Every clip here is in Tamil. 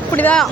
இப்படிதான்.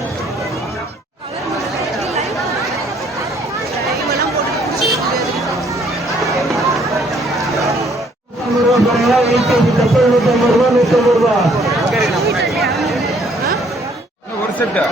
ஒரு செட்டு.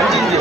அஞ்சு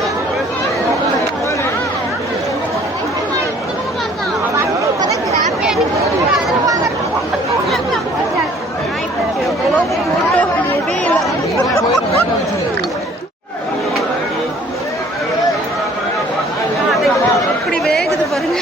வேகுது பாருங்க.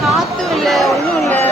காத்தும் இல்லை ஒன்றும் இல்லை.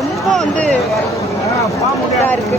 ரொம்ப வந்து இதாக இருக்கு.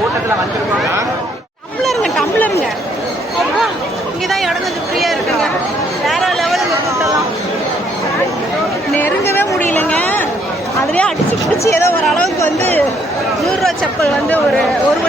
கூட்டத்தில் வந்திருக்கோம்?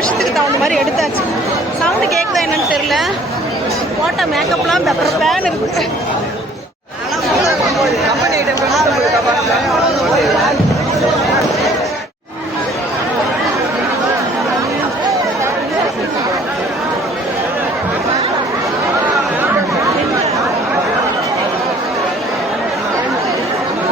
வருஷத்துக்கு தகுந்த மாதிரி எடுத்தாச்சு. சவுண்டு கேட்குதா என்னன்னு தெரியல. போட்ட மேக்கப்லாம் பெப்பர் பேன் இருக்கு.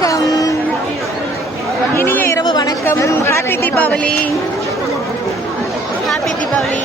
வணக்கம். இனிய இரவு வணக்கம். Happy Deepavali happy Deepavali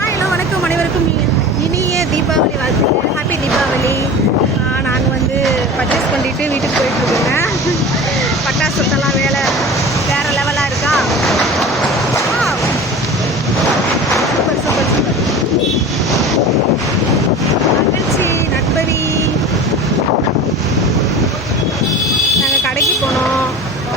hello வணக்கம் அனைவருக்கும். இனிய தீபாவளி வாழ்த்துக்கள். ஹாப்பி தீபாவளி நாங்கள் வந்து பர்ச்சேஸ் பண்ணிட்டு